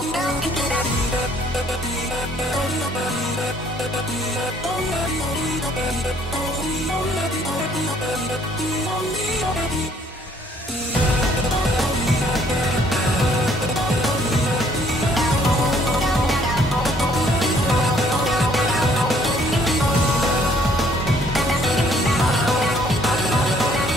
Oh,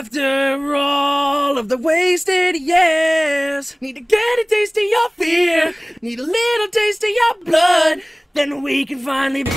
After all of the wasted years, need to get a taste of your fear, need a little taste of your blood, then we can finally be.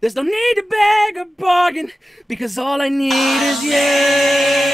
There's no need to beg or bargain because all I need is. You